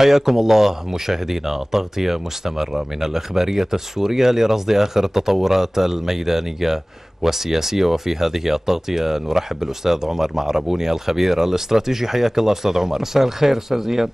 حياكم الله مشاهدينا. تغطية مستمرة من الإخبارية السورية لرصد آخر التطورات الميدانية والسياسية. وفي هذه التغطية نرحب بالأستاذ عمر معربوني الخبير الاستراتيجي. حياك الله أستاذ عمر. مساء الخير أستاذ زياد.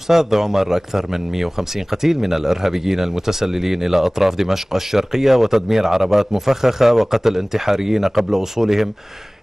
أستاذ عمر أكثر من 150 قتيل من الإرهابيين المتسللين إلى أطراف دمشق الشرقية وتدمير عربات مفخخة وقتل انتحاريين قبل وصولهم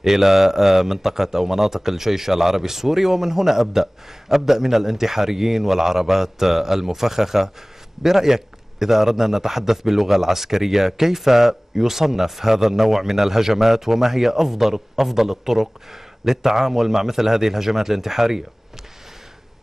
إلى آه، منطقة أو مناطق الجيش العربي السوري. ومن هنا أبدأ. أبدأ من الانتحاريين والعربات آه، المفخخة. برأيك إذا أردنا أن نتحدث باللغة العسكرية كيف يصنف هذا النوع من الهجمات وما هي أفضل أفضل الطرق للتعامل مع مثل هذه الهجمات الانتحارية؟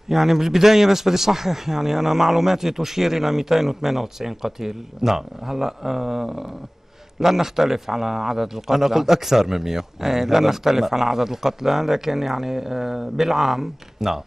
يعني بالبداية بس بدي صحح يعني أنا معلوماتي تشير إلى 298 قتيل. نعم. هلأ آه لن نختلف على عدد القتلى. أنا قلت أكثر من 100 إيه لن نختلف على عدد القتلى لكن يعني آه بالعام نعم.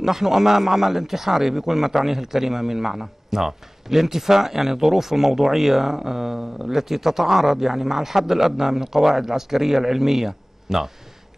نحن أمام عمل انتحاري بكل ما تعنيه الكلمة من معنى. نعم. الانتفاء يعني الظروف الموضوعية آه التي تتعارض يعني مع الحد الأدنى من القواعد العسكرية العلمية. نعم.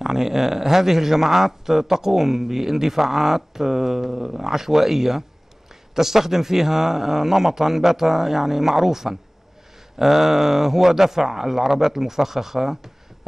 يعني آه هذه الجماعات تقوم باندفاعات آه عشوائية تستخدم فيها نمطا بات يعني معروفا. هو دفع العربات المفخخة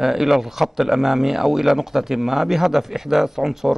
إلى الخط الأمامي أو إلى نقطة ما بهدف إحداث عنصر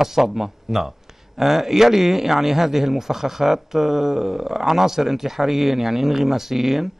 الصدمة. نعم. آه يلي يعني هذه المفخخات عناصر انتحاريين يعني انغماسيين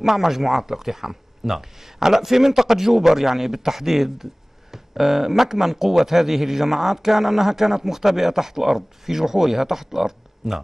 مع مجموعات الاقتحام. نعم. هلا في منطقة جوبر يعني بالتحديد مكمن قوة هذه الجماعات كان أنها كانت مختبئة تحت الأرض في جحورها تحت الأرض. نعم.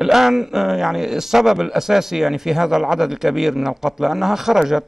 الآن يعني السبب الأساسي يعني في هذا العدد الكبير من القتلى أنها خرجت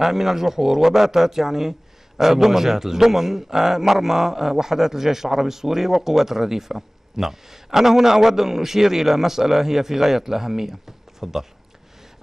من الجحور وباتت يعني ضمن ضمن مرمى وحدات الجيش العربي السوري والقوات الرديفة. نعم. أنا هنا أود أن أشير إلى مسألة هي في غاية الأهمية. تفضل.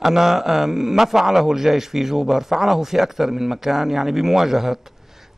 أنا ما فعله الجيش في جوبر؟ فعله في أكثر من مكان يعني بمواجهة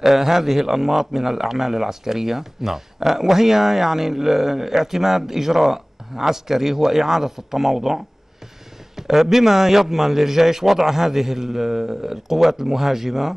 هذه الأنماط من الأعمال العسكرية. نعم. وهي يعني اعتماد إجراء عسكري هو إعادة التموضع. بما يضمن للجيش وضع هذه القوات المهاجمة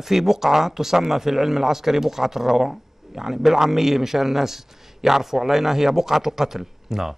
في بقعة تسمى في العلم العسكري بقعة الروع. يعني بالعامية مشان الناس يعرفوا علينا هي بقعة القتل. نعم.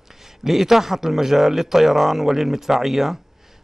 لإتاحة المجال للطيران وللمدفعية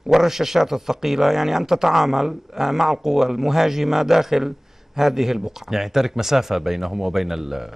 والرشاشات الثقيلة. يعني أن تتعامل مع القوى المهاجمة داخل هذه البقعة. يعني ترك مسافة بينهم وبين ال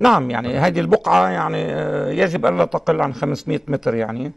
نعم يعني هذه البقعة يعني يجب أن لا تقل عن 500 متر يعني.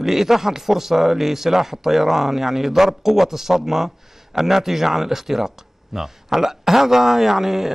لإتاحة الفرصة لسلاح الطيران يعني ضرب قوة الصدمة الناتجة عن الاختراق. نعم. هلا هذا يعني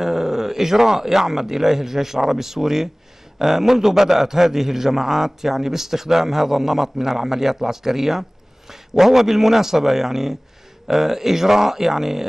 إجراء يعمد إليه الجيش العربي السوري. منذ بدأت هذه الجماعات يعني باستخدام هذا النمط من العمليات العسكرية. وهو بالمناسبة يعني إجراء يعني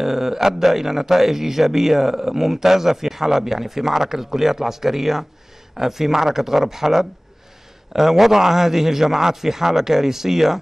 أدى إلى نتائج إيجابية ممتازة في حلب يعني في معركة الكليات العسكرية في معركة غرب حلب. وضع هذه الجماعات في حالة كارثية.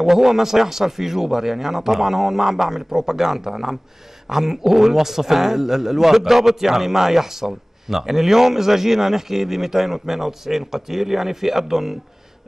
وهو ما سيحصل في جوبر. يعني أنا طبعا نعم. هون ما عم بعمل بروباغندا أنا عم عم أقول نوصف ال- الواقع. بالضبط يعني نعم. ما يحصل. نعم. يعني اليوم إذا جينا نحكي ب 298 قتيل يعني في قدهم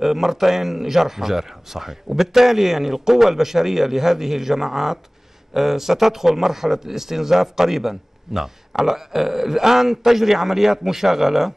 مرتين جرحى. جرح صحيح. وبالتالي يعني القوة البشرية لهذه الجماعات آه، ستدخل مرحلة الاستنزاف قريبا. نعم. على آه، الآن تجري عمليات مشاغلة آه،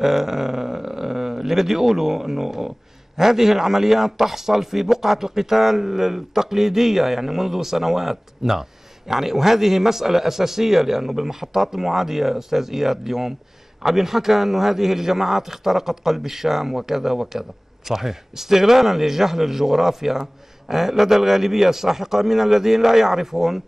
آه، اللي بدي أقوله أنه هذه العمليات تحصل في بقعة القتال التقليدية يعني منذ سنوات. نعم. يعني وهذه مسألة أساسية لأنه بالمحطات المعادية أستاذ إياد اليوم عم ينحكى أنه هذه الجماعات اخترقت قلب الشام وكذا وكذا. صحيح. استغلالا لجهل الجغرافيا آه، لدى الغالبية الساحقة من الذين لا يعرفون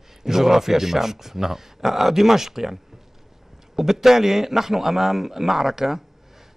جغرافيا الشام. دمشق. نعم. آه، دمشق يعني. وبالتالي نحن أمام معركة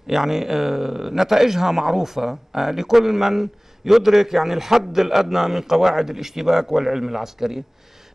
يعني آه، نتائجها معروفة آه، لكل من يدرك يعني الحد الأدنى من قواعد الاشتباك والعلم العسكري.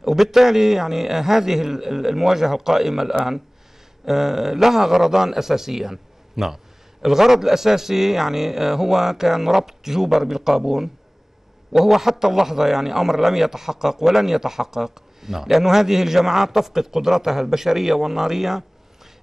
وبالتالي يعني آه، هذه ال- ال- المواجهة القائمة الآن لها غرضان أساسيان نعم. الغرض الأساسي يعني هو كان ربط جوبر بالقابون وهو حتى اللحظة يعني أمر لم يتحقق ولن يتحقق. نعم. لأن هذه الجماعات تفقد قدرتها البشرية والنارية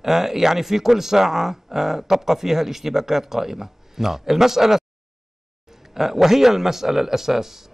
يعني في كل ساعة آه، تبقى فيها الاشتباكات قائمة. نعم. المسألة آه، وهي المسألة الأساس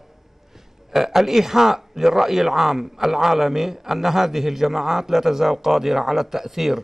آه، الإيحاء للرأي العام العالمي أن هذه الجماعات لا تزال قادرة على التأثير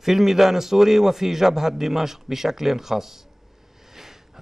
في الميدان السوري وفي جبهة دمشق بشكل خاص.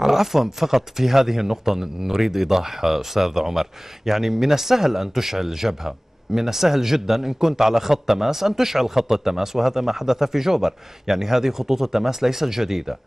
عفوا فقط في هذه النقطة نريد إيضاح أستاذ عمر. يعني من السهل أن تشعل جبهة. من السهل جدا إن كنت على خط تماس أن تشعل خط التماس وهذا ما حدث في جوبر. يعني هذه خطوط التماس ليست جديدة.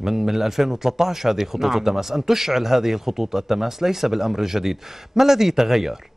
من من 2013 هذه خطوط نعم. التماس. أن تشعل هذه الخطوط التماس ليس بالأمر الجديد. ما الذي تغير؟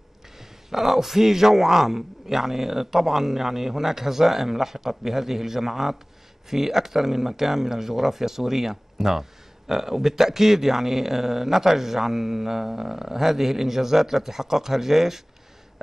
لا لا في جو عام. يعني طبعا يعني هناك هزائم لحقت بهذه الجماعات في أكثر من مكان من الجغرافيا السورية. نعم. آه، وبالتأكيد يعني آه، نتج عن آه، هذه الإنجازات التي حققها الجيش.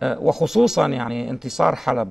وخصوصا يعني انتصار حلب.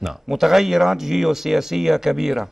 نعم. متغيرات جيوسياسية كبيرة.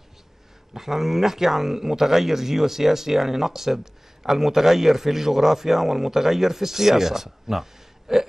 نحن لما نحكي عن متغير جيوسياسي يعني نقصد المتغير في الجغرافيا والمتغير في السياسة, السياسة. نعم.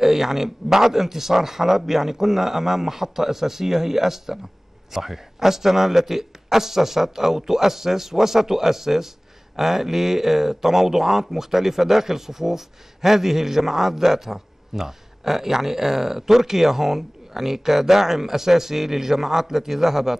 يعني بعد انتصار حلب يعني كنا أمام محطة أساسية هي أستنا. صحيح. أستنا التي أسست أو تؤسس وستؤسس آه، لتموضعات مختلفة داخل صفوف هذه الجماعات ذاتها. نعم. آه، يعني آه، تركيا هون يعني كداعم أساسي للجماعات التي ذهبت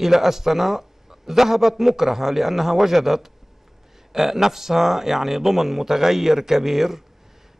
إلى أستنا ذهبت مكرهة لأنها وجدت نفسها يعني ضمن متغير كبير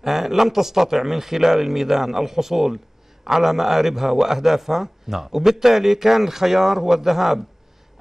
لم تستطع من خلال الميدان الحصول على مآربها وأهدافها نعم. وبالتالي كان الخيار هو الذهاب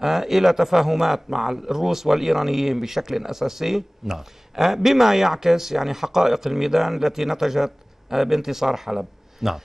آه، إلى تفاهمات مع الروس والإيرانيين بشكل أساسي نعم. آه، بما يعكس يعني حقائق الميدان التي نتجت آه، بانتصار حلب. نعم.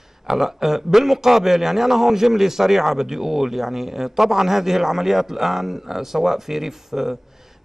بالمقابل يعني أنا هون جملة سريعة بدي أقول يعني طبعا هذه العمليات الآن سواء في ريف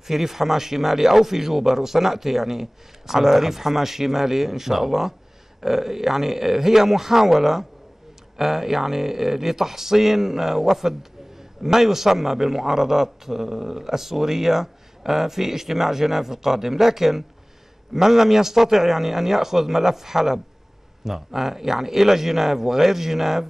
في ريف حماس الشمالي أو في جوبر وسنأتي يعني على ريف حماس الشمالي إن شاء نعم. الله. يعني هي محاولة يعني لتحصين وفد ما يسمى بالمعارضات آه، السورية آه، في اجتماع جنيف القادم. لكن من لم يستطع يعني أن يأخذ ملف حلب نعم. آه، يعني إلى جنيف وغير جنيف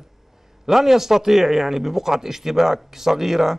لن يستطيع يعني ببقعة اشتباك صغيرة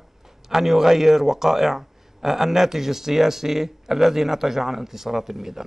أن يغير وقائع الناتج السياسي الذي نتج عن انتصارات الميدان.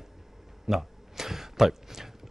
نعم. طيب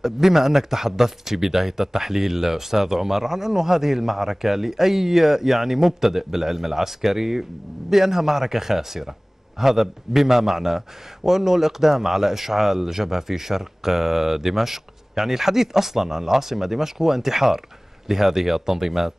بما أنك تحدثت في بداية التحليل أستاذ عمر عن أنه هذه المعركة لأي يعني مبتدئ بالعلم العسكري بأنها معركة خاسرة. هذا بما معناه وأنه الإقدام على إشعال جبهة في شرق دمشق يعني الحديث أصلا عن العاصمة دمشق هو انتحار لهذه التنظيمات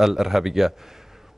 الإرهابية.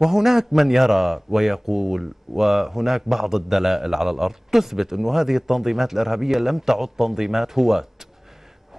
وهناك من يرى ويقول وهناك بعض الدلائل على الأرض تثبت انه هذه التنظيمات الإرهابية لم تعد تنظيمات هواة.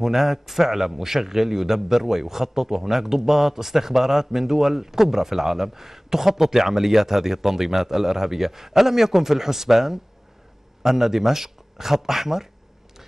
هناك فعلا مشغل يدبر ويخطط وهناك ضباط استخبارات من دول كبرى في العالم تخطط لعمليات هذه التنظيمات الإرهابية، ألم يكن في الحسبان أن دمشق خط أحمر؟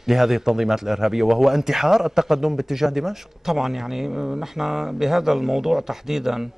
لهذه التنظيمات الإرهابية وهو انتحار التقدم باتجاه دمشق؟ طبعا يعني نحن بهذا الموضوع تحديدا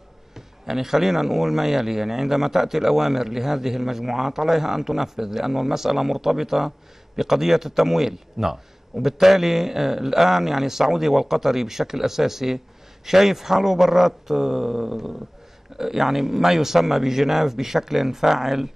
يعني خلينا نقول ما يلي يعني عندما تأتي الأوامر لهذه المجموعات عليها أن تنفذ لأنه المسألة مرتبطة بقضية التمويل. نعم. وبالتالي آه، الآن يعني السعودي والقطري بشكل أساسي شايف حاله برات آه، يعني ما يسمى بجنيف بشكل فاعل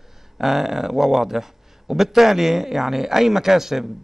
آه، وواضح وبالتالي يعني أي مكاسب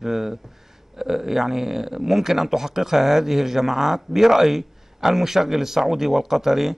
يعني ممكن أن تحققها هذه الجماعات برأي المشغل السعودي والقطري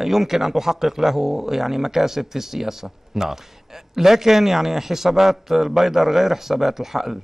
يمكن أن تحقق له يعني مكاسب في السياسة. نعم. لكن يعني حسابات البيضر غير حسابات الحقل.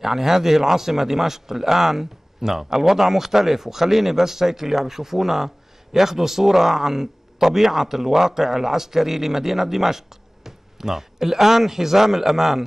يعني هذه العاصمة دمشق الآن نعم. الوضع مختلف. وخليني بس هيك اللي عم يشوفونا ياخذوا صورة عن طبيعة الواقع العسكري لمدينة دمشق. نعم. الآن حزام الأمان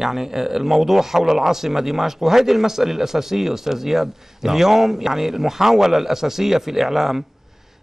يعني الموضوع حول العاصمة دمشق. وهذه المسألة الأساسية أستاذ زياد. نعم. اليوم يعني المحاولة الأساسية في الإعلام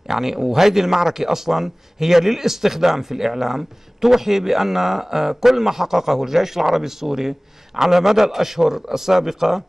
يعني وهذه المعركة أصلا هي للاستخدام في الإعلام. توحي بأن آه، كل ما حققه الجيش العربي السوري على مدى الأشهر السابقة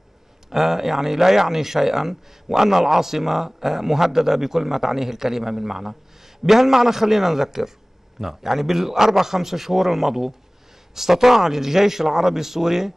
آه، يعني لا يعني شيئا وأن العاصمة آه، مهددة بكل ما تعنيه الكلمة من معنى. بهالمعنى خلينا نذكر. نعم. يعني بالأربع خمس شهور الماضوا استطاع الجيش العربي السوري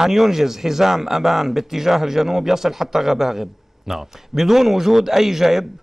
أن ينجز حزام أمان باتجاه الجنوب يصل حتى غباغب. نعم. بدون وجود أي جيب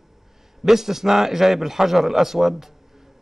باستثناء جيب الحجر الأسود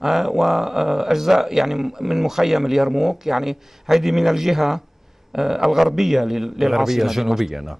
آه، وأجزاء يعني من مخيم اليرموك يعني هيدي من الجهة آه، الغربية للعاصمة الغربية الجنوبية نعم.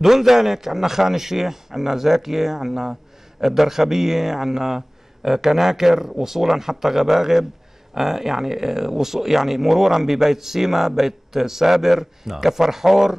دون ذلك عندنا خان الشيح عندنا زاكية عندنا الدرخبية عندنا آه، كناكر وصولا حتى غباغب. يعني آه، يعني مرورا ببيت سيما بيت سابر نعم. كفر حور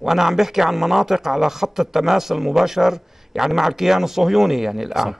وأنا عم بحكي عن مناطق على خط التماس المباشر يعني مع الكيان الصهيوني يعني الآن. صح.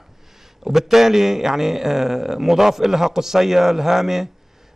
وبالتالي يعني مضاف لها قدسية الهامة.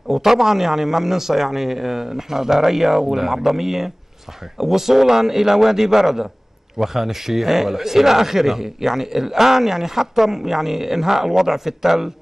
وطبعا يعني ما بننسى يعني نحن داريا والمعظمية. صحيح. وصولا إلى وادي برده. وخان الشيخ إلى آخره. نعم. يعني الآن يعني حتى يعني إنهاء الوضع في التل آه،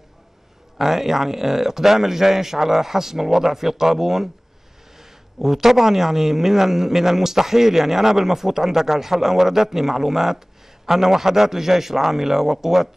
يعني آه، إقدام الجيش على حسم الوضع في القابون. وطبعا يعني من من المستحيل يعني. أنا بالمفوت عندك على الحلقة وردتني معلومات أن وحدات الجيش العاملة والقوات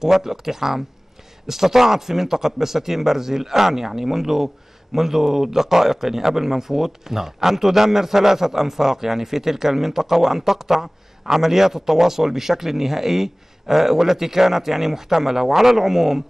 قوات الاقتحام استطاعت في منطقة بساتين برزي الآن يعني منذ منذ دقائق يعني قبل ما نفوت نعم. أن تدمر ثلاثة أنفاق يعني في تلك المنطقة وأن تقطع عمليات التواصل بشكل نهائي آه، والتي كانت يعني محتملة. وعلى العموم آه،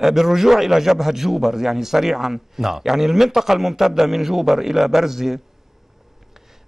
بالرجوع إلى جبهة جوبر يعني سريعا نعم. يعني المنطقة الممتدة من جوبر إلى برزه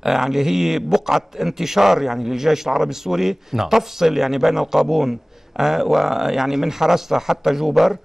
آه، يعني هي بقعة انتشار يعني للجيش العربي السوري نعم. تفصل يعني بين القابون آه، ويعني من حرستا حتى جوبر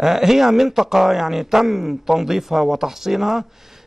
هي منطقة يعني تم تنظيفها وتحصينها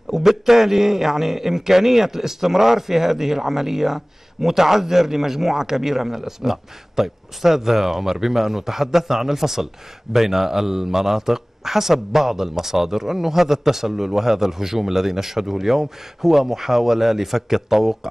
وبالتالي يعني إمكانية الاستمرار في هذه العملية متعذر لمجموعة كبيرة من الأسباب نعم. طيب أستاذ عمر بما أنه تحدثنا عن الفصل بين المناطق حسب بعض المصادر أنه هذا التسلل وهذا الهجوم الذي نشهده اليوم هو محاولة لفك الطوق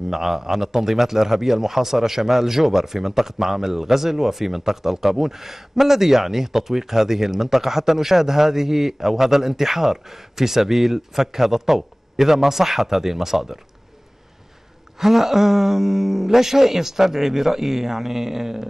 مع عن التنظيمات الإرهابية المحاصرة شمال جوبر في منطقة معامل الغزل وفي منطقة القابون. ما الذي يعنيه تطويق هذه المنطقة حتى نشاهد هذه أو هذا الانتحار في سبيل فك هذا الطوق؟ إذا ما صحت هذه المصادر؟ هلا لا شيء يستدعي برأيي يعني آه،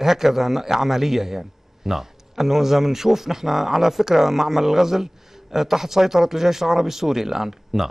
هكذا عملية يعني. نعم. أنه إذا بنشوف نحن على فكرة معمل الغزل آه، تحت سيطرة الجيش العربي السوري الآن. نعم.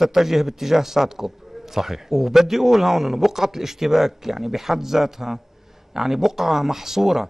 تتجه باتجاه ساتكوب صحيح وبدي أقول هون إنه بقعة الاشتباك يعني بحد ذاتها يعني بقعة محصورة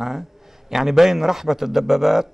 أه؟ يعني بين رحبة الدبابات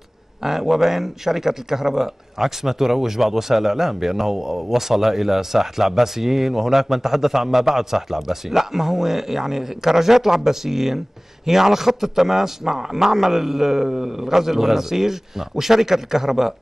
أه؟ وبين شركة الكهرباء عكس ما تروج بعض وسائل الإعلام بأنه وصل إلى ساحة العباسيين وهناك من تحدث عن ما بعد ساحة العباسيين لا ما هو يعني كراجات العباسيين هي على خط التماس مع معمل الغزل والنسيج نعم. وشركة الكهرباء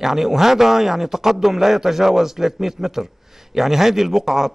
يعني وهذا يعني تقدم لا يتجاوز 300 متر يعني هذه البقعة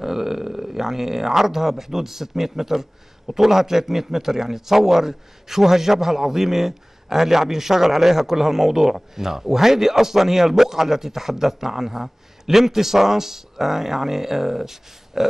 آه، يعني عرضها بحدود 600 متر وطولها 300 متر يعني تصور شو هالجبهة العظيمة اللي عم ينشغل عليها كل هالموضوع نعم. وهيدي أصلا هي البقعة التي تحدثنا عنها لامتصاص آه، يعني آه،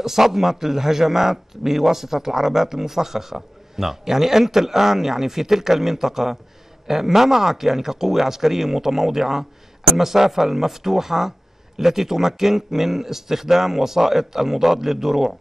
صدمة الهجمات بواسطة العربات المفخخة نعم. يعني أنت الآن يعني في تلك المنطقة ما معك يعني كقوة عسكرية متموضعة المسافة المفتوحة التي تمكنك من استخدام وسائط المضاد للدروع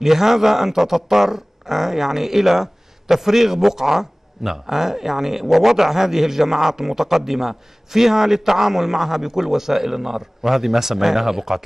لهذا أنت تضطر آه، يعني إلى تفريغ بقعة نعم. آه، يعني ووضع هذه الجماعات المتقدمة فيها للتعامل معها بكل وسائل النار وهذه ما سميناها آه، بقعة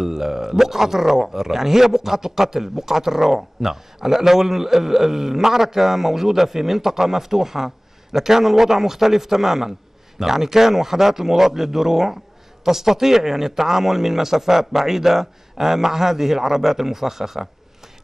بقعة الروع الروع. يعني هي بقعة نعم. القتل بقعة الروع نعم. لو المعركة موجودة في منطقة مفتوحة لكان الوضع مختلف تماما نعم. يعني كان وحدات المضاد للدروع تستطيع يعني التعامل من مسافات بعيدة آه، مع هذه العربات المفخخة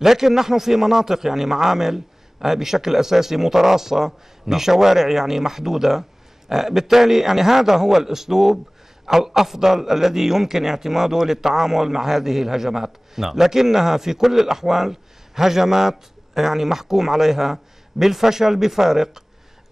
لكن نحن في مناطق يعني معامل آه، بشكل أساسي متراصة نعم. بشوارع يعني محدودة آه، بالتالي يعني هذا هو الأسلوب الأفضل الذي يمكن اعتماده للتعامل مع هذه الهجمات نعم. لكنها في كل الأحوال هجمات يعني محكوم عليها بالفشل بفارق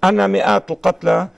أن مئات القتلى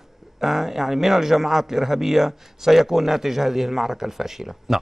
آه، يعني من الجماعات الإرهابية سيكون ناتج هذه المعركة الفاشلة. نعم.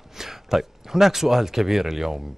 طيب هناك سؤال كبير اليوم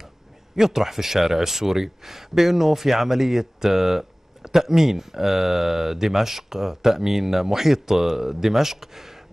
يطرح في الشارع السوري بأنه في عملية آه، تأمين آه، دمشق تأمين محيط دمشق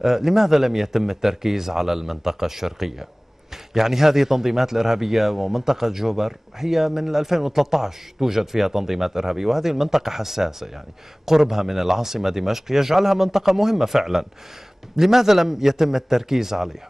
لماذا لم يتم التركيز على المنطقة الشرقية؟ يعني هذه التنظيمات الإرهابية ومنطقة جوبر هي من 2013 توجد فيها تنظيمات إرهابية وهذه المنطقة حساسة يعني قربها من العاصمة دمشق يجعلها منطقة مهمة فعلا. لماذا لم يتم التركيز عليها؟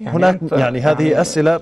يعني هناك يعني هذه يعني أسئلة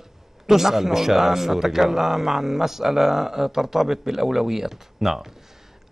تسأل نحن بالشارع السوري نتكلم. عن مسألة ترتبط بالأولويات. نعم.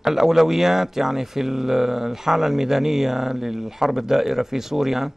الأولويات يعني في الحالة الميدانية للحرب الدائرة في سوريا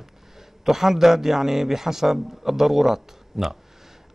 تحدد يعني بحسب الضرورات. نعم.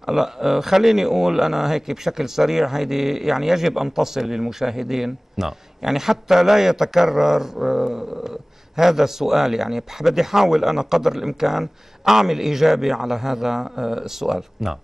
هلا آه، خليني أقول أنا هيك بشكل سريع هيدي يعني يجب أن تصل للمشاهدين. نعم. يعني حتى لا يتكرر آه، هذا السؤال يعني بدي أحاول أنا قدر الإمكان أعمل اجابه على هذا آه، السؤال. نعم.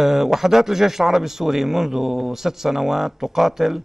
وحدات الجيش العربي السوري منذ ست سنوات تقاتل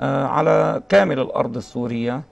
على كامل الأرض السورية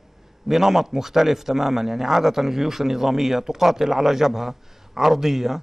بنمط مختلف تماما. يعني عادة الجيوش النظاميه تقاتل على جبهة عرضية.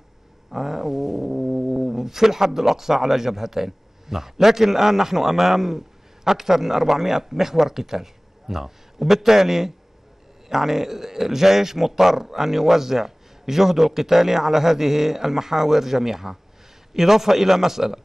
وفي الحد الأقصى على جبهتين. نعم. لكن الآن نحن أمام أكثر من 400 محور قتال. نعم. وبالتالي يعني الجيش مضطر أن يوزع جهده القتالي على هذه المحاور جميعها. إضافة إلى مسألة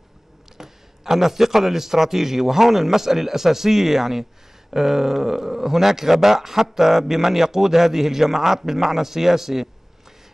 أن الثقل الاستراتيجي وهون المسألة الأساسية يعني آه، هناك غباء حتى بمن يقود هذه الجماعات بالمعنى السياسي.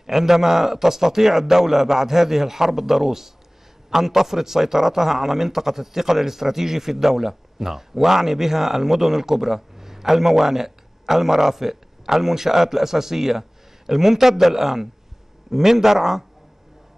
عندما تستطيع الدولة بعد هذه الحرب الضروس أن تفرض سيطرتها على منطقة الثقل الاستراتيجي في الدولة نعم. واعني بها المدن الكبرى الموانئ المرافق المنشآت الأساسية. الممتدة الآن من درعا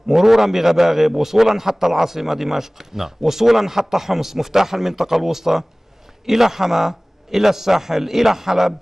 مرورا بغباغب وصولا حتى العاصمة دمشق نعم. وصولا حتى حمص مفتاح المنطقة الوسطى إلى حما إلى الساحل إلى حلب.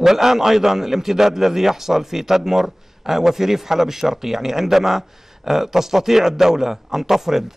والآن أيضا الامتداد الذي يحصل في تدمر وفي ريف حلب الشرقي. يعني عندما آه، تستطيع الدولة أن تفرض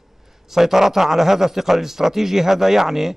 سيطرتها على هذا الثقل الاستراتيجي هذا يعني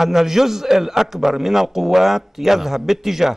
أن الجزء الأكبر من القوات يذهب باتجاه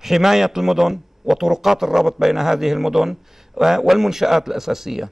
حماية المدن وطرقات الربط بين هذه المدن آه، والمنشآت الأساسية.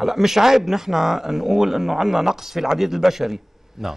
هلا مش عيب نحن نقول إنه عندنا نقص في العديد البشري. نعم.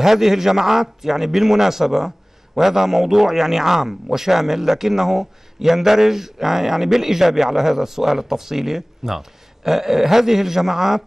هذه الجماعات يعني بالمناسبة وهذا موضوع يعني عام وشامل لكنه يندرج يعني بالإجابة على هذا السؤال التفصيلي. نعم. آه، آه، هذه الجماعات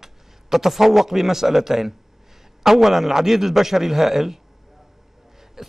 تتفوق بمسألتين. أولا العديد البشري الهائل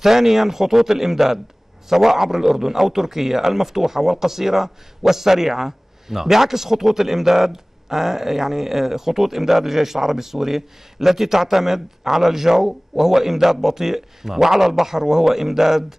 ثانيا خطوط الإمداد سواء عبر الأردن أو تركيا المفتوحة والقصيرة والسريعة. نعم. بعكس خطوط الإمداد آه، يعني آه، خطوط إمداد الجيش العربي السوري التي تعتمد على الجو وهو إمداد بطيء نعم. وعلى البحر وهو إمداد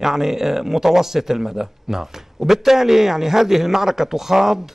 يعني آه، متوسط المدى. نعم. وبالتالي يعني هذه المعركة تخاض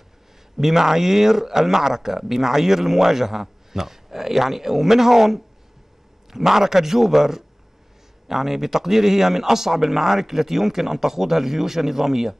بمعايير المعركة بمعايير المواجهة. نعم. آه، يعني ومن هون معركة جوبر يعني بتقديري هي من أصعب المعارك التي يمكن أن تخوضها الجيوش النظامية.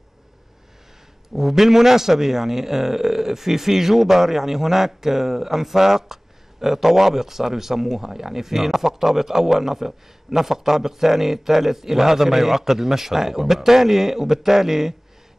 وبالمناسبة يعني آه، في في جوبر يعني هناك آه، أنفاق آه، طوابق صاروا يسموها يعني في نعم. نفق طابق أول نفق نفق طابق ثاني ثالث إلى وهذا ما. يعقد المشهد. وبالتالي وبالتالي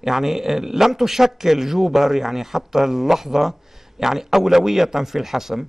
يعني لم تشكل جوبر يعني حتى اللحظة يعني أولوية في الحسم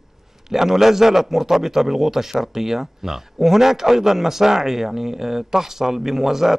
لأنه لا زالت مرتبطة بالغوطة الشرقية نعم وهناك أيضا مساعي يعني تحصل بموازاة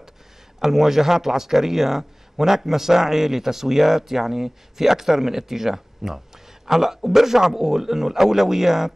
المواجهات العسكرية هناك مساعي لتسويات يعني في أكثر من اتجاه. نعم. هلا وبرجع بقول إنه الأولويات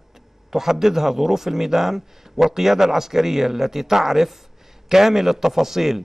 تحددها ظروف الميدان والقيادة العسكرية التي تعرف كامل التفاصيل.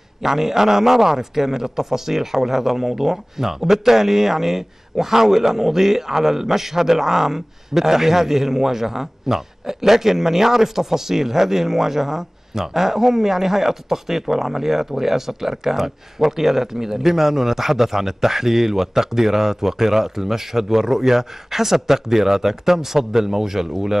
يعني أنا ما بعرف كامل التفاصيل حول هذا الموضوع. نعم. وبالتالي يعني أحاول أن أضيء على المشهد العام آه، بالتحليل. لهذه المواجهة. نعم. لكن من يعرف تفاصيل هذه المواجهة نعم. آه، هم يعني هيئة التخطيط والعمليات ورئاسة الأركان طيب. والقيادات الميدانية. بما أنه نتحدث عن التحليل والتقديرات وقراءة المشهد والرؤية حسب تقديراتك تم صد الموجة الأولى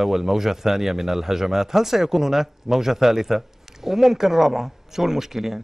والموجة الثانية من الهجمات. هل سيكون هناك موجة ثالثة؟ وممكن رابعة. شو المشكلة يعني؟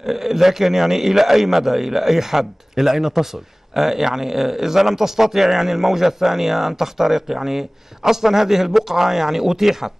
آه، لكن يعني إلى أي مدى؟ إلى أي حد؟ إلى أين تصل؟ آه، يعني إذا لم تستطع يعني الموجة الثانية أن تخترق يعني أصلا هذه البقعة يعني أتيحت.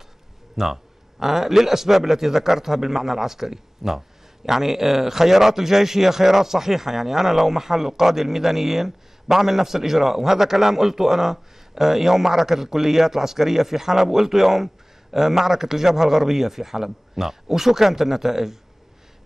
نعم. للأسباب التي ذكرتها بالمعنى العسكري. نعم. يعني آه، خيارات الجيش هي خيارات صحيحة. يعني أنا لو محل القادة الميدانيين بعمل نفس الإجراء. وهذا كلام قلته أنا آه، يوم معركة الكليات العسكرية في حلب وقلته يوم آه، معركة الجبهة الغربية في حلب. نعم. وشو كانت النتائج؟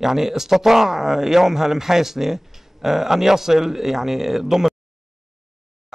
يعني استطاع آه، يومها المحيسني آه، أن يصل يعني ضمن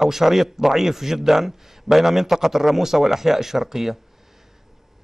أو شريط ضعيف جدا بين منطقة الرموسة والأحياء الشرقية.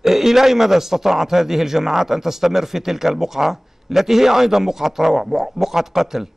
إلى أي مدى استطاعت هذه الجماعات أن تستمر في تلك البقعة؟ التي هي أيضا بقعة روع بقعة قتل.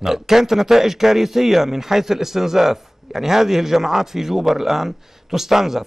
نعم. كانت نتائج كارثية من حيث الاستنزاف. يعني هذه الجماعات في جوبر الآن تستنزف.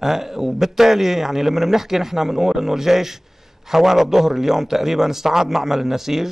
آه، وبالتالي يعني لما بنحكي نحن بنقول إنه الجيش حوالي الظهر اليوم تقريبا استعاد معمل النسيج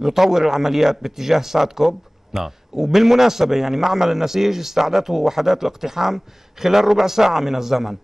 يطور العمليات باتجاه سادكوب نعم. وبالمناسبة يعني معمل النسيج استعدته وحدات الاقتحام خلال ربع ساعة من الزمن.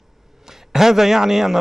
هذا يعني أن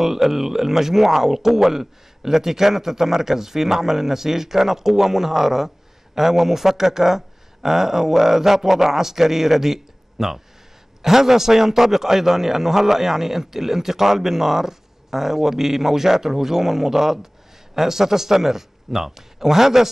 المجموعة أو القوة التي كانت تتمركز في معمل النسيج كانت قوة منهارة آه، ومفككة آه، وذات وضع عسكري رديء. نعم. هذا سينطبق أيضا لأنه هلأ يعني الانتقال بالنار آه، وبموجات الهجوم المضاد ستستمر. نعم. وهذا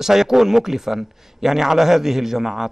سيكون مكلفا يعني على هذه الجماعات.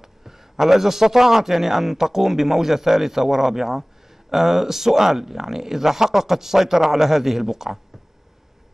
هلأ إذا استطاعت يعني أن تقوم بموجة ثالثة ورابعة السؤال يعني إذا حققت السيطرة على هذه البقعة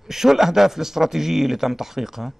شو الأهداف الاستراتيجية اللي تم تحقيقها؟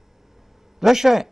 لا شيء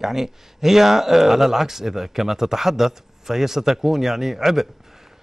يعني هي آه على العكس إذا كما تتحدث فهي ستكون يعني عبء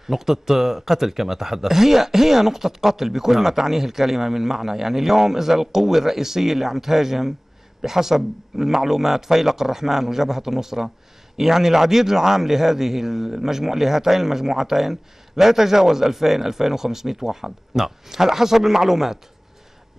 نقطة قتل كما تحدث هي هي نقطة قتل بكل نعم. ما تعنيه الكلمة من معنى يعني اليوم إذا القوة الرئيسية اللي عم تهاجم بحسب المعلومات فيلق الرحمن وجبهة النصرة يعني العديد العام لهذه المجموع لهاتين المجموعتين لا يتجاوز 2000 2500 واحد. نعم. هلا حسب المعلومات.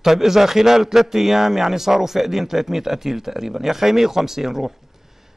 طيب إذا خلال ثلاثة أيام يعني صاروا فاقدين 300 قتيل تقريبا. يا أخي 150 روح.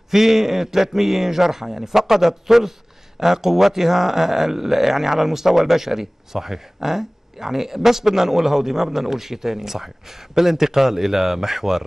في 300 جرحى يعني. فقدت ثلث آه، قوتها آه، يعني على المستوى البشري. صحيح. أه؟ يعني بس بدنا نقول هودي ما بدنا نقول شيء ثاني صحيح. بالانتقال إلى محور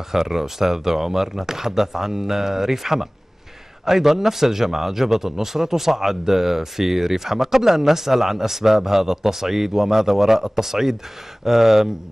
آخر أستاذ عمر نتحدث عن ريف حما أيضا نفس الجماعة جبهة النصرة تصعد في ريف حما قبل أن نسأل عن أسباب هذا التصعيد وماذا وراء التصعيد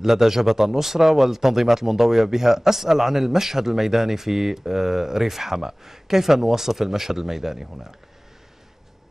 لدى جبهة النصرة والتنظيمات المنضوية بها أسأل عن المشهد الميداني في آه، ريف حما كيف نوصف المشهد الميداني هنا؟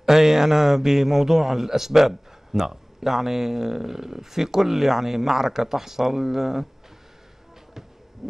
أي أنا بموضوع الأسباب. نعم. يعني في كل يعني معركة تحصل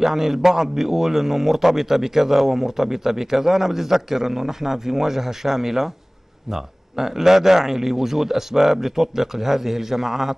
يعني البعض بيقول إنه مرتبطة بكذا ومرتبطة بكذا. أنا بدي اذكر إنه نحن في مواجهة شاملة. نعم. لا داعي لوجود أسباب لتطلق هذه الجماعات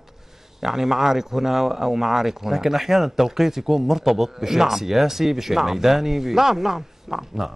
يعني معارك هنا أو معارك هنا لكن أحيانا التوقيت يكون مرتبط بشيء نعم. سياسي بشيء نعم. ميداني ب... نعم نعم نعم. نعم.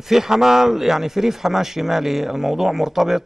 في حمال يعني في ريف حماه الشمالي الموضوع مرتبط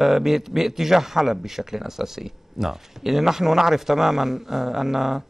آه، باتجاه حلب بشكل أساسي. نعم. يعني نحن نعرف تماما آه، أن آه،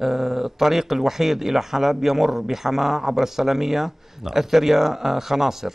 الطريق الوحيد إلى حلب يمر بحماة عبر السلمية نعم. أثريا آه، خناصر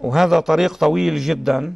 وهذا طريق طويل جدا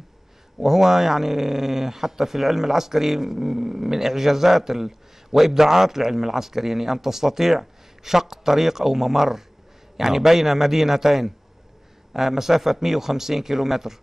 وهو يعني حتى في العلم العسكري من إعجازات ال... وإبداعات العلم العسكري يعني أن تستطيع شق طريق أو ممر يعني نعم. بين مدينتين آه، مسافة 150 كيلومتر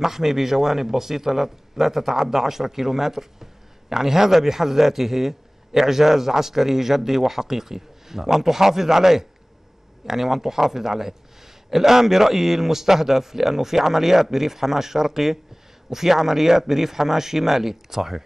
محمي بجوانب بسيطة لا, لا تتعدى 10 كيلومتر يعني هذا بحد ذاته إعجاز عسكري جدي وحقيقي نعم. وأن تحافظ عليه. يعني وأن تحافظ عليه. الآن برأيي المستهدف لأنه في عمليات بريف حماه الشرقي وفي عمليات بريف حماه الشمالي صحيح.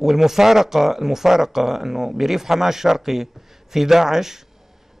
والمفارقة المفارقة أنه بريف حماه الشرقي في داعش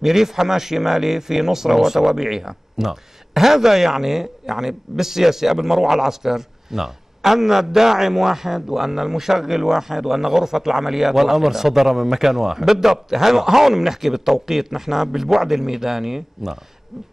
بريف حماه الشمالي في نصرة, نصرة. وتوابعها. نعم. هذا يعني يعني بالسياسة قبل ما أروح على العسكر. نعم. أن الداعم واحد وأن المشغل واحد وأن غرفة العمليات والأمر واحدة. صدر من مكان واحد بالضبط نعم. هون بنحكي بالتوقيت نحن بالبعد الميداني نعم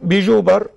بجوبر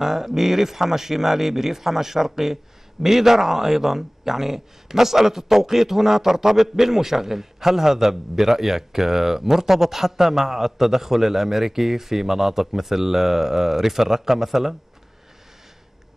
آه، بريف حما الشمالي بريف حما الشرقي بدرعا أيضا يعني مسألة التوقيت هنا ترتبط بالمشغل هل هذا برأيك آه، مرتبط حتى مع التدخل الأمريكي في مناطق مثل آه، ريف الرقة مثلا؟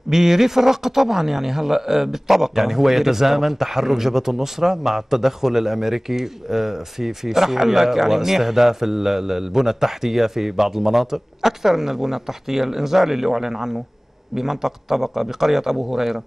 بريف الرقة طبعا يعني هلا آه، بالطبق يعني هو يتزامن تحرك جبهة النصرة مع التدخل الأمريكي آه، في في سوريا يعني واستهداف البنى التحتية في بعض المناطق؟ أكثر من البنى التحتية الإنزال اللي أعلن عنه بمنطقة طبقة بقرية أبو هريرة.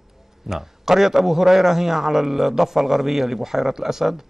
نعم. قرية أبو هريرة هي على الضفة الغربية لبحيرة الأسد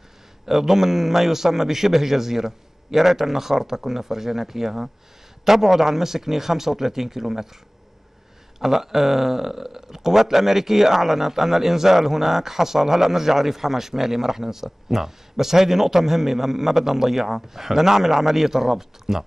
آه، ضمن ما يسمى بشبه جزيرة. يا ريت عندنا خارطة كنا فرجيناك إياها. تبعد عن مسكني 35 كيلومتر. هلا آه القوات الأمريكية أعلنت أن الانزال هناك حصل. هلا بنرجع ريف حما شمالي ما رح ننسى. نعم. بس هذه نقطة مهمة ما, ما بدنا نضيعها. لنعمل عملية الربط. نعم.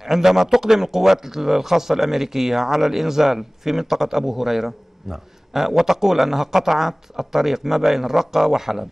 عندما تقدم القوات الخاصة الأمريكية على الانزال في منطقة أبو هريرة نعم. آه وتقول أنها قطعت الطريق ما بين الرقه وحلب.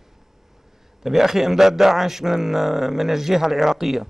طيب يا أخي إمداد داعش من من الجهة العراقية؟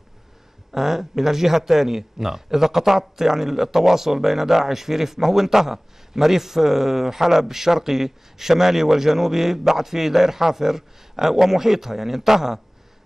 من الجهة الثانية. نعم. إذا قطعت يعني التواصل بين داعش في ريف ما هو انتهى. مريف آه، حلب الشرقي الشمالي والجنوبي بعد في دير حافر آه، ومحيطها يعني انتهى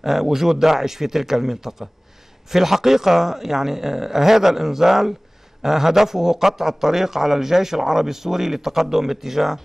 آه، وجود داعش في تلك المنطقة. في الحقيقة يعني هذا الإنزال آه، هدفه قطع الطريق على الجيش العربي السوري للتقدم باتجاه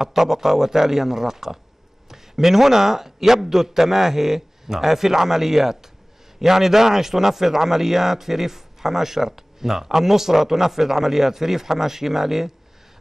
الطبقة وتاليا الرقة. من هنا يبدو التماهي نعم. آه، في العمليات. يعني داعش تنفذ عمليات في ريف حماس الشرقي نعم. النصرة تنفذ عمليات في ريف حماس الشمالي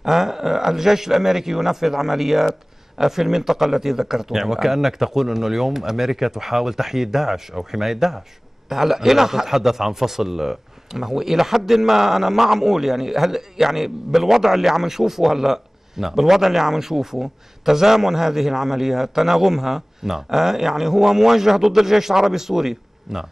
آه، آه، الجيش الأمريكي ينفذ عمليات آه، في المنطقة التي ذكرتها يعني. وكأنك تقول أنه اليوم أمريكا تحاول تحييد داعش أو حماية داعش. هلا لا إلى حد تتحدث عن فصل ما هو إلى حد ما أنا ما عم أقول يعني هل يعني بالوضع اللي عم نشوفه هلا نعم. بالوضع اللي عم نشوفه تزامن هذه العمليات تناغمها نعم. آه، يعني هو موجه ضد الجيش العربي السوري. نعم.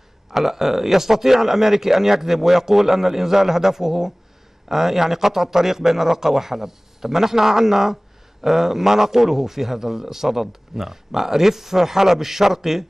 آه، يستطيع الأمريكي أن يكذب ويقول أن الانزال هدفه آه، يعني قطع الطريق بين الرقة وحلب. طب ما نحن عندنا آه، ما نقوله في هذا الصدد. نعم. ريف حلب الشرقي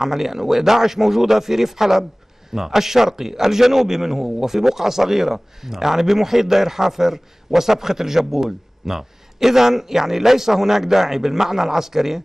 عمليا وداعش موجودة في ريف حلب نعم. الشرقي الجنوبي منه وفي بقعة صغيرة نعم. يعني بمحيط دير حافر وسبخة الجبول. نعم. اذا يعني ليس هناك داعي بالمعنى العسكري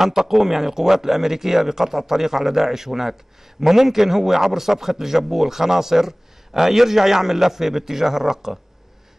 أن تقوم يعني القوات الأمريكية بقطع الطريق على داعش هناك. ما ممكن هو عبر سبخه الجبول خناصر آه، يرجع يعمل لفة باتجاه الرقة.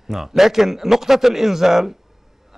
نعم. لكن نقطة الإنزال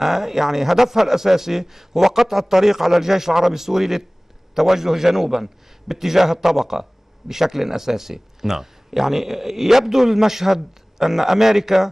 آه، يعني هدفها الأساسي هو قطع الطريق على الجيش العربي السوري للتوجه جنوبا باتجاه الطبقة بشكل أساسي. نعم. يعني يبدو المشهد أن أمريكا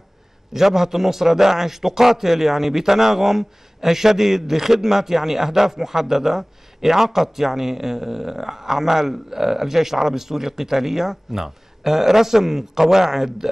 جبهة النصره داعش تقاتل يعني بتناغم شديد لخدمة يعني أهداف محددة إعاقة يعني آه، أعمال آه، الجيش العربي السوري القتالية. نعم. آه، رسم قواعد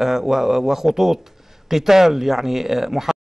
وخطوط قتال يعني محددة.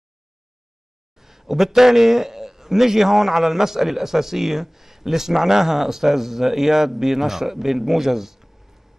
وبالتالي نجي هون على المسألة الأساسية اللي سمعناها أستاذ إياد بنشر بالموجز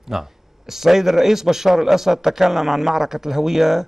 نعم. السيد الرئيس بشار الأسد تكلم عن معركة الهوية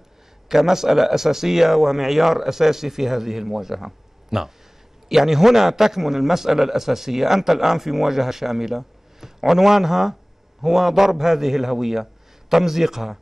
كمسألة أساسية ومعيار أساسي في هذه المواجهة. نعم. يعني هنا تكمن المسألة الأساسية، أنت الآن في مواجهة شاملة. عنوانها هو ضرب هذه الهوية، تمزيقها.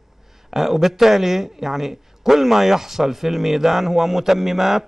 آه، وبالتالي يعني كل ما يحصل في الميدان هو متممات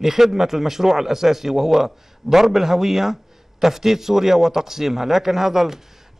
لخدمة المشروع الأساسي وهو ضرب الهوية، تفتيت سوريا وتقسيمها، لكن هذا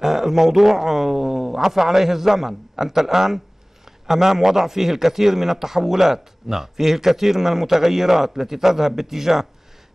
آه، الموضوع آه، عفى عليه الزمن، أنت الآن أمام وضع فيه الكثير من التحولات نعم. فيه الكثير من المتغيرات التي تذهب باتجاه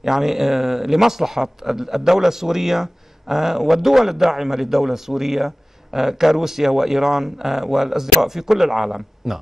يعني آه، لمصلحة الدولة السورية آه، والدول الداعمة للدولة السورية آه، كروسيا وإيران آه، والأصدقاء في كل العالم. نعم.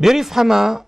بريف حما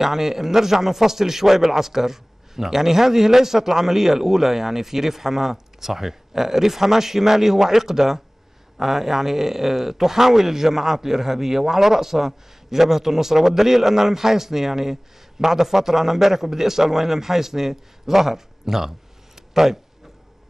يعني بنرجع منفصل شوي بالعسكر نعم. يعني هذه ليست العملية الأولى يعني في ريف حما. صحيح. ريف حماس الشمالي هو عقدة آه، يعني آه، تحاول الجماعات الإرهابية وعلى رأسها جبهة النصرة. والدليل أن المحيسني يعني بعد فترة أنا امبارح بدي أسأل وين المحيسني ظهر. نعم. طيب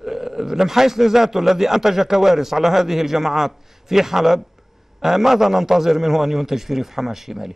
آه، المحيسني ذاته الذي أنتج كوارث على هذه الجماعات في حلب آه، ماذا ننتظر منه أن ينتج في ريف حماس الشمالي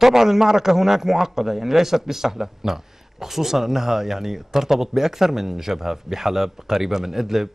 طبعا المعركة هناك معقدة يعني ليست بالسهلة. نعم. خصوصا أنها يعني ترتبط بأكثر من جبهة بحلب قريبة من إدلب.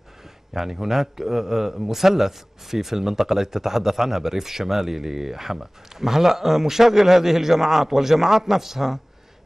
يعني هناك آه، آه، مثلث في في المنطقة التي تتحدث عنها بالريف الشمالي لحما ما هلا آه، مشغل هذه الجماعات والجماعات نفسها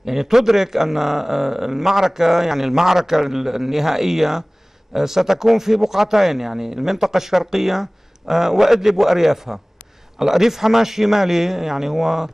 يعني تدرك أن المعركة يعني المعركة النهائية ستكون في بقعتين يعني المنطقة الشرقية وإدلب وأريافها. هلا ريف حماس الشمالي يعني هو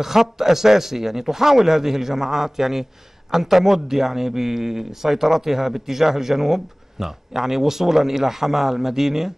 خط أساسي يعني تحاول هذه الجماعات يعني أن تمد يعني بسيطرتها باتجاه الجنوب نعم. يعني وصولا إلى حماة المدينة.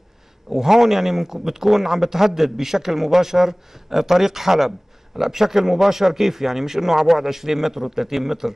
وهون يعني بتكون عم بتهدد بشكل مباشر آه، طريق حلب. هلا بشكل مباشر كيف؟ يعني مش إنه على بعد 20 متر و30 متر.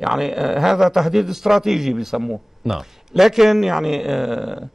يعني آه، هذا تهديد استراتيجي بيسموه. نعم. لكن يعني آه،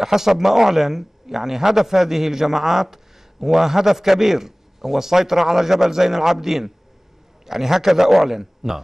حسب ما أعلن يعني هدف هذه الجماعات هو هدف كبير هو السيطرة على جبل زين العابدين. يعني هكذا أعلن. نعم.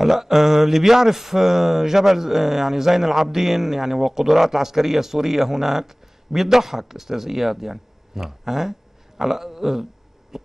هلا آه، اللي بيعرف آه، جبل آه، يعني زين العابدين يعني والقدرات العسكرية السورية هناك بيضحك أستاذ إياد يعني. نعم. ها؟ هلا آه،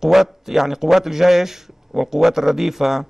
قوات يعني قوات الجيش والقوات الرديفة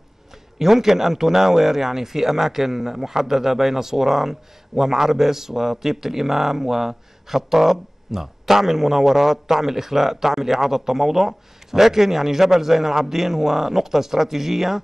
يمكن أن تناور يعني في أماكن محددة بين صوران ومعربس وطيبة الإمام وخطاب. نعم. تعمل مناورات تعمل إخلاء تعمل إعادة تموضع. لكن يعني جبل زين العابدين هو نقطة استراتيجية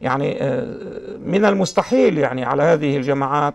يعني آه، من المستحيل يعني على هذه الجماعات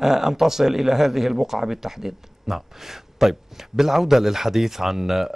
آه، أن تصل إلى هذه البقعة بالتحديد. نعم. طيب بالعودة للحديث عن آه،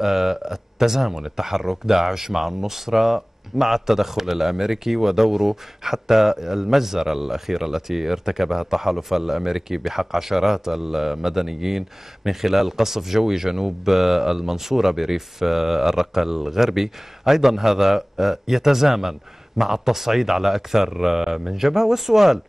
التزامن التحرك داعش مع النصرة مع التدخل الأمريكي ودوره حتى المجزرة الأخيرة التي ارتكبها التحالف الأمريكي بحق عشرات المدنيين من خلال قصف جوي جنوب المنصورة بريف الرقه الغربي، أيضا هذا يتزامن مع التصعيد على أكثر من جبهة والسؤال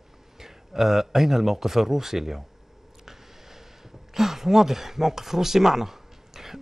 أين الموقف الروسي اليوم؟ لا واضح موقف روسي معنا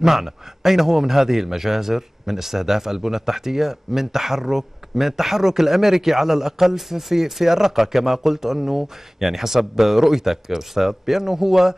معنا أين هو من هذه المجازر من استهداف البنى التحتية من تحرك من التحرك الأمريكي على الأقل في في, الرقة كما قلت أنه يعني حسب رؤيتك أستاذ بأنه هو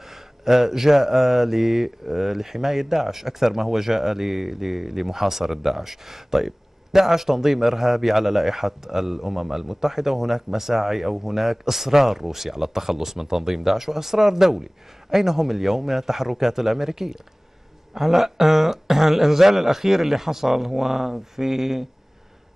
آه، جاء آه، لحماية داعش أكثر ما هو جاء لمحاصرة داعش. طيب داعش تنظيم إرهابي على لائحة الأمم المتحدة وهناك مساعي أو هناك إصرار روسي على التخلص من تنظيم داعش وإصرار دولي. أين هم اليوم من التحركات الأمريكية؟ هلا آه الإنزال الأخير اللي حصل هو في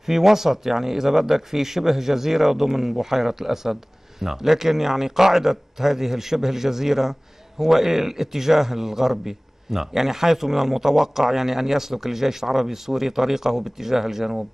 في وسط يعني إذا بدك في شبه جزيرة ضمن بحيرة الأسد نعم. لكن يعني قاعدة هذه الشبه الجزيرة هو الاتجاه الغربي نعم. يعني حيث من المتوقع يعني أن يسلك الجيش العربي السوري طريقه باتجاه الجنوب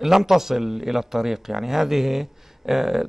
لم تصل إلى الطريق يعني هذه آه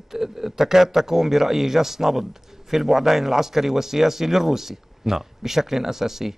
تكاد تكون برأيي جس نبض في البعدين العسكري والسياسي للروسي نعم. بشكل أساسي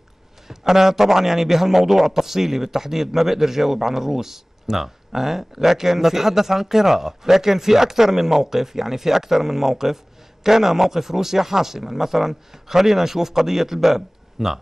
أنا طبعا يعني بهالموضوع التفصيلي بالتحديد ما بقدر جاوب عن الروس نعم أه؟ لكن نتحدث عن قراءة لكن في نعم. أكثر من موقف يعني في أكثر من موقف كان موقف روسيا حاسما مثلا خلينا نشوف قضية الباب نعم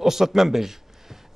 قصة منبج.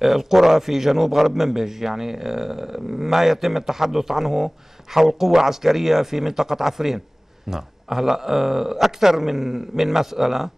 آه، القرى في جنوب غرب منبج يعني آه، ما يتم التحدث عنه حول قوة عسكرية في منطقة عفرين. نعم. هلا آه، أكثر من من مسألة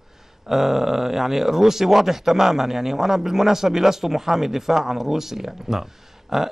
يعني الروسي واضح تماما يعني وأنا بالمناسبة لست محامي دفاع عن الروسي يعني. نعم.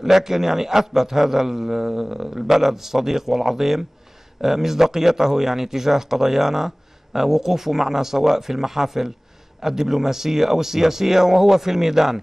لكن يعني أثبت هذا البلد الصديق والعظيم مصداقيته يعني تجاه قضايانا وقوفه معنا سواء في المحافل الدبلوماسية أو السياسية نعم. وهو في الميدان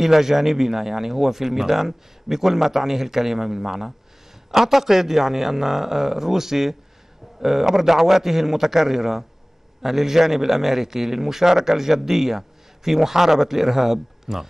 إلى جانبنا يعني هو في الميدان نعم. بكل ما تعنيه الكلمة من معنى أعتقد يعني أن الروسي عبر دعواته المتكررة للجانب الأمريكي للمشاركة الجدية في محاربة الإرهاب نعم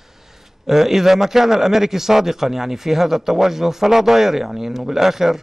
آه، إذا ما كان الأمريكي صادقا يعني في هذا التوجه فلا ضير يعني إنه بالآخر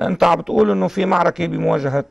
أنت عم بتقول إنه في معركة بمواجهة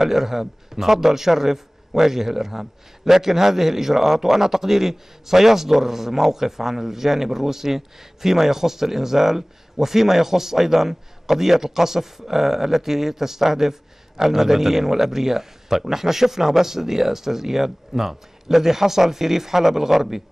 الإرهاب نعم. تفضل شرف واجه الإرهاب. لكن هذه الإجراءات وأنا تقديري سيصدر موقف عن الجانب الروسي فيما يخص الإنزال وفيما يخص أيضا قضية القصف آه التي تستهدف المدنيين والأبرياء. طيب. ونحن شفنا بس يا أستاذ إياد نعم. الذي حصل في ريف حلب الغربي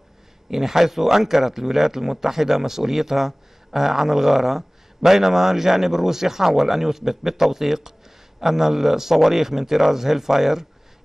يعني حيث أنكرت الولايات المتحدة مسؤوليتها آه، عن الغارة. بينما الجانب الروسي حاول أن يثبت بالتوثيق أن الصواريخ من طراز هيل فاير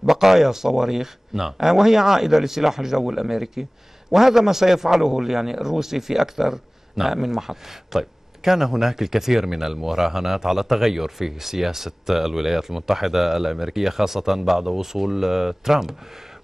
بقايا الصواريخ نعم. آه، وهي عائدة لسلاح الجو الأمريكي. وهذا ما سيفعله يعني الروسي في أكثر آه، نعم. من محط طيب كان هناك الكثير من المراهنات على التغير في سياسة الولايات المتحدة الأمريكية خاصة بعد وصول ترامب.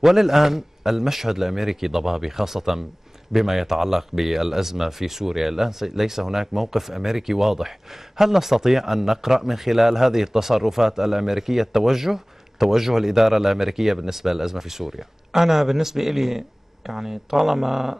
وللآن المشهد الأمريكي ضبابي خاصة بما يتعلق بالأزمة في سوريا. الآن ليس هناك موقف أمريكي واضح. هل نستطيع أن نقرأ من خلال هذه التصرفات الأمريكية التوجه؟ توجه الإدارة الأمريكية بالنسبة للأزمة في سوريا؟ أنا بالنسبة لي يعني طالما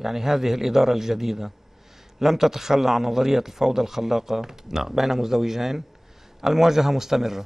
يعني هذه الإدارة الجديدة لم تتخلى عن نظرية الفوضى الخلاقة نعم. بين مزدوجين المواجهة مستمرة.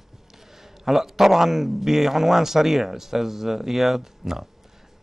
هلا طبعا بعنوان سريع أستاذ إياد. نعم.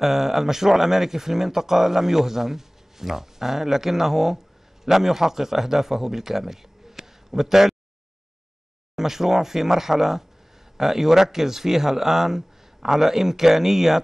آه المشروع الأمريكي في المنطقة لم يهزم. نعم. آه لكنه لم يحقق أهدافه بالكامل. وبالتالي المشروع في مرحلة آه يركز فيها الآن على إمكانية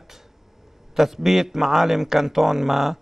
تثبيت معالم كانتون ما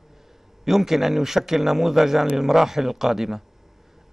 يمكن أن يشكل نموذجا للمراحل القادمة.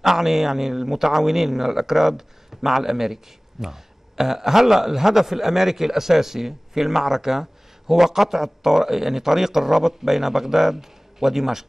أعني يعني المتعاونين من الأكراد مع الأمريكي. نعم. آه، هلا الهدف الأمريكي الأساسي في المعركة هو قطع يعني طريق الربط بين بغداد ودمشق.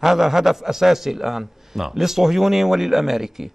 هذا هدف أساسي الآن. نعم. للصهيوني وللأمريكي.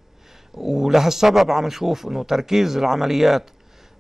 ولهالسبب عم نشوف أنه تركيز العمليات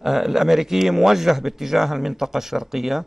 آه، الأمريكية موجه باتجاه المنطقة الشرقية.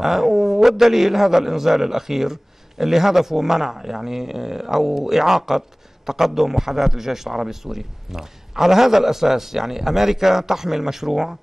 آه، والدليل هذا الإنزال الأخير اللي هدفه منع يعني آه، أو إعاقة تقدم وحدات الجيش العربي السوري. نعم. على هذا الأساس يعني أمريكا تحمل مشروع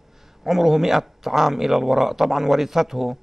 عمره 100 عام إلى الوراء، طبعا ورثته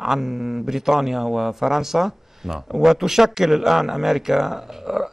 عن بريطانيا وفرنسا. نعم. وتشكل الآن أمريكا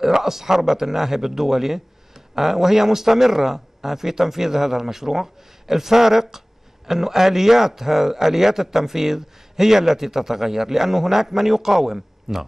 رأس حربة الناهب الدولي. وهي مستمرة آه، في تنفيذ هذا المشروع. الفارق أنه آليات آليات التنفيذ هي التي تتغير لأنه هناك من يقاوم. نعم.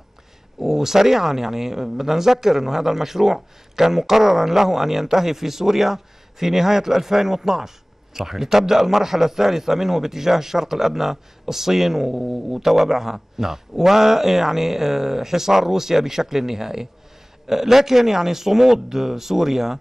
وسريعا يعني بدنا نذكر أنه هذا المشروع كان مقررا له أن ينتهي في سوريا في نهاية 2012 صحيح. لتبدأ المرحلة الثالثة منه باتجاه الشرق الأدنى الصين وتوابعها. نعم. ويعني آه، حصار روسيا بشكل نهائي. آه، لكن يعني صمود سوريا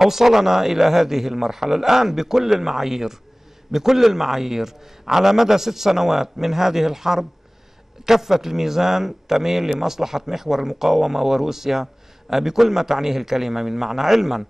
أوصلنا إلى هذه المرحلة. الآن بكل المعايير بكل المعايير على مدى ست سنوات من هذه الحرب كفة الميزان تميل لمصلحة محور المقاومة وروسيا آه، بكل ما تعنيه الكلمة من معنى. علما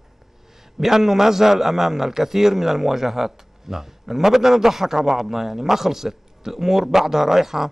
بأنه ما زال أمامنا الكثير من المواجهات. نعم. ما بدنا نضحك على بعضنا يعني ما خلصت. الأمور بعدها رايحة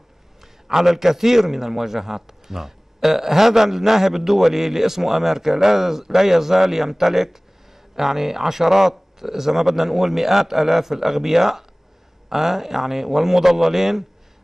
على الكثير من المواجهات. نعم. هذا الناهب الدولي اللي اسمه أمريكا لا, لا يزال يمتلك يعني عشرات إذا ما بدنا نقول مئات آلاف الأغبياء آه يعني والمضللين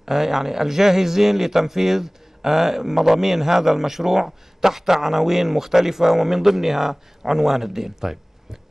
آه يعني الجاهزين لتنفيذ آه مضامين هذا المشروع تحت عناوين مختلفة ومن ضمنها عنوان الدين طيب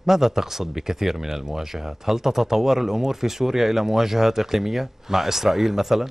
ماذا تقصد بكثير من المواجهات؟ هل تتطور الأمور في سوريا إلى مواجهات إقليمية مع إسرائيل مثلا؟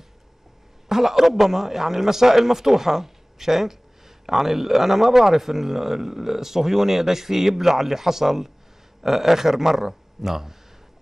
هلا ربما يعني المسائل شايف؟ يعني أنا ما بعرف إن الصهيوني قديش فيه يبلع اللي حصل آه، آخر مرة. نعم.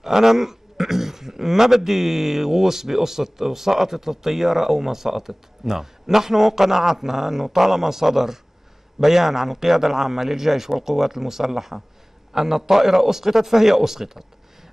أنا ما بدي غوص بقصة سقطت الطيارة أو ما سقطت. نعم. نحن قناعتنا إنه طالما صدر بيان عن القيادة العامة للجيش والقوات المسلحة أن الطائرة أسقطت فهي أسقطت.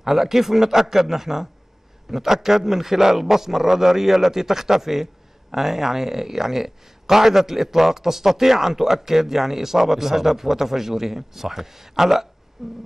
هلا كيف نتأكد نحن؟ نتأكد من خلال البصمة الرادارية التي تختفي آه، يعني يعني قاعدة الإطلاق تستطيع أن تؤكد يعني إصابة, إصابة. الهدف وتفجره. صحيح. هلا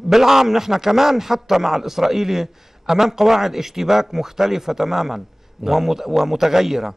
بالعام نحن كمان حتى مع الإسرائيلي أمام قواعد اشتباك مختلفة تماما نعم. ومتغيرة.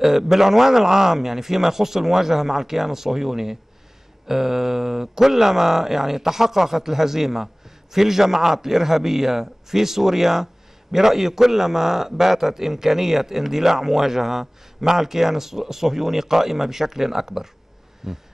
آه، بالعنوان العام يعني فيما يخص المواجهة مع الكيان الصهيوني آه، كلما يعني تحققت الهزيمة في الجماعات الإرهابية في سوريا برأيي كلما باتت إمكانية اندلاع مواجهة مع الكيان الصهيوني قائمة بشكل أكبر.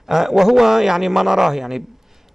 آه، وهو يعني ما نراه يعني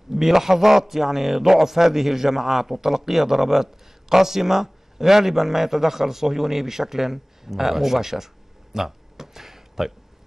بلحظات يعني ضعف هذه الجماعات وتلقيها ضربات قاسمة غالبا ما يتدخل الصهيوني بشكل مباشر, مباشر. نعم.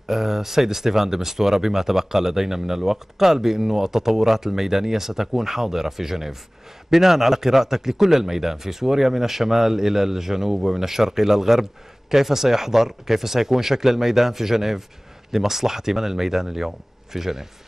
السيد ستيفان دمستورا بما تبقى لدينا من الوقت قال بأنه التطورات الميدانية ستكون حاضرة في جنيف. بناء على قراءتك لكل الميدان في سوريا من الشمال إلى الجنوب ومن الشرق إلى الغرب كيف سيحضر؟ كيف سيكون شكل الميدان في جنيف؟ لمصلحة من الميدان اليوم في جنيف؟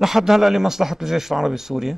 لحد هلا لمصلحة الجيش العربي السوري.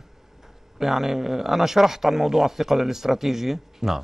يعني أنا شرحت عن موضوع الثقل الاستراتيجي. نعم.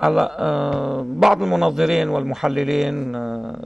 هلا آه بعض المنظرين والمحللين آه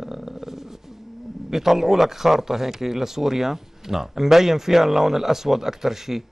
بيطلعوا لك خارطة هيك لسوريا. نعم. مبين فيها اللون الأسود أكثر شيء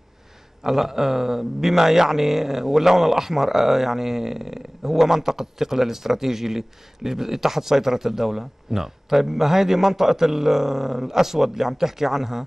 هلا آه، بما يعني واللون الأحمر آه، يعني هو منطقة الثقل الاستراتيجي اللي, اللي تحت سيطرة الدولة. نعم. طيب هذه منطقة الأسود اللي عم تحكي عنها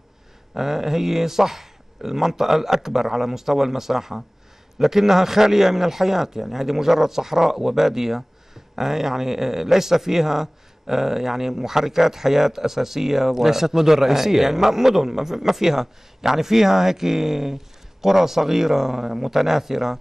آه، هي صح المنطقة الأكبر على مستوى المساحة لكنها خالية من الحياة. يعني هذه مجرد صحراء وبادية يعني ليس فيها يعني محركات حياة أساسية و ليست مدن رئيسية. آه، يعني مدن ما فيها. يعني فيها هيك قرى صغيرة متناثرة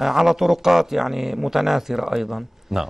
آه، على طرقات يعني متناثرة أيضا. نعم.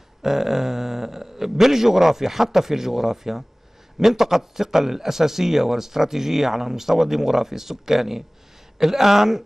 بالجغرافيا حتى في الجغرافيا منطقة الثقل الأساسية والاستراتيجية على المستوى الديمغرافي السكاني الآن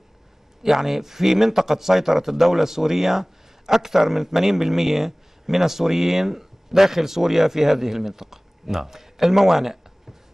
يعني في منطقة سيطرة الدولة السورية أكثر من 80% من السوريين داخل سوريا في هذه المنطقة. نعم. الموانئ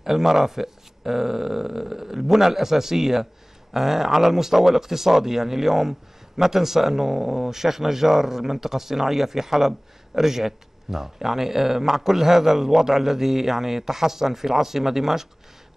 المرافق آه، البنى الأساسية آه، على المستوى الاقتصادي. يعني اليوم ما تنسى أنه الشيخ نجار المنطقة الصناعية في حلب رجعت. نعم. يعني آه، مع كل هذا الوضع الذي يعني تحسن في العاصمة دمشق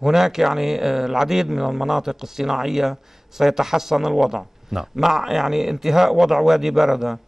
هناك يعني العديد من المناطق الصناعية سيتحسن الوضع. نعم. مع يعني انتهاء وضع وادي بردة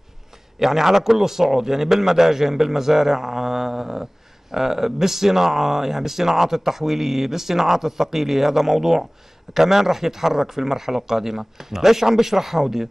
يعني على كل الصعود يعني بالمداجن بالمزارع آه، آه، بالصناعة يعني بالصناعات التحويلية بالصناعات الثقيلة. هذا موضوع كمان رح يتحرك في المرحلة القادمة. نعم. ليش عم بشرح هودي؟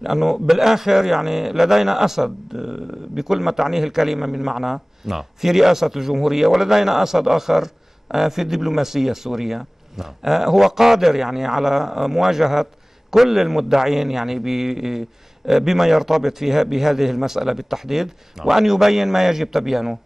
لأنه بالآخر يعني لدينا أسد آه، بكل ما تعنيه الكلمة من معنى نعم. في رئاسة الجمهورية ولدينا أسد آخر في الدبلوماسية السورية. نعم. هو قادر يعني على مواجهة كل المدعين يعني ب- بما يرتبط فيها بهذه المسألة بالتحديد نعم. وأن يبين ما يجب تبيانه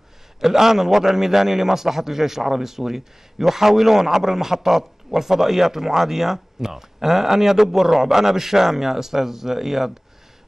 الآن الوضع الميداني لمصلحة الجيش العربي السوري يحاولون عبر المحطات والفضائيات المعادية نعم آه، أن يدبوا الرعب أنا بالشام يا أستاذ إياد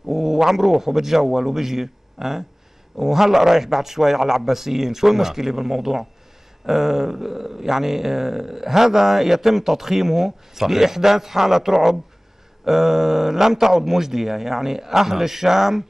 وعم بروح وبتجول وبجي أه؟ وهلأ رايح بعد شوي على العباسيين شو المشكلة بالموضوع آه يعني آه هذا يتم تضخيمه صحيح. لإحداث حالة رعب آه لم تعد مجدية. يعني أهل نعم. الشام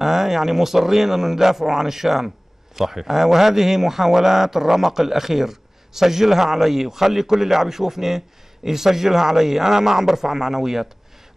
آه يعني مصرين أن ندافعوا عن الشام. صحيح. آه وهذه محاولات الرمق الأخير. سجلها علي. وخلي كل اللي عم يشوفني يسجلها علي. أنا ما عم برفع معنويات.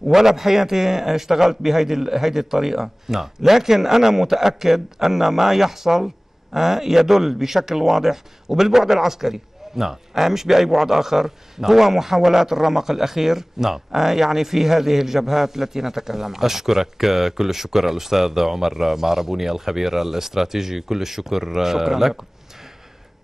ولا بحياتي اشتغلت بهيدي هيدي الطريقة. نعم. لكن أنا متأكد أن ما يحصل آه، يدل بشكل واضح وبالبعد العسكري. نعم. آه، مش بأي بعد آخر. نعم. هو محاولات الرمق الأخير. نعم. آه، يعني في هذه الجبهات التي نتكلم عنها. أشكرك آه، كل الشكر الأستاذ عمر معربوني الخبير الاستراتيجي. كل الشكر شكرا لك. لكم.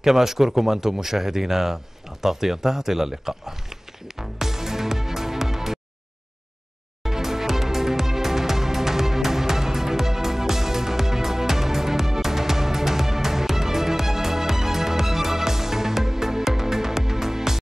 كما أشكركم أنتم مشاهدينا. التغطية انتهت إلى اللقاء.